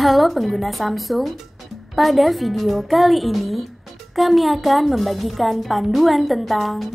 kamera Samsung. Pada video kali ini, kami akan membagikan panduan tentang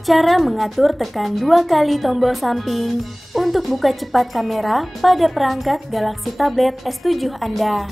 cara mengatur tekan dua kali tombol samping untuk buka cepat kamera pada perangkat Galaxy Tablet S7 Anda.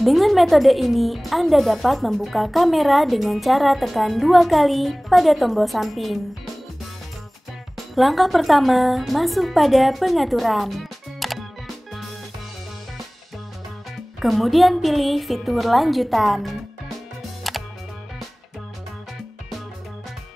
Dengan metode ini, Anda dapat membuka kamera dengan cara tekan dua kali pada tombol samping. Langkah pertama, masuk pada pengaturan. Kemudian pilih fitur lanjutan.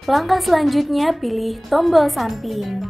Langkah selanjutnya pilih tombol samping.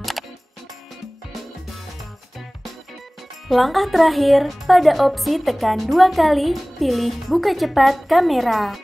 Langkah terakhir, pada opsi tekan dua kali, pilih buka cepat kamera.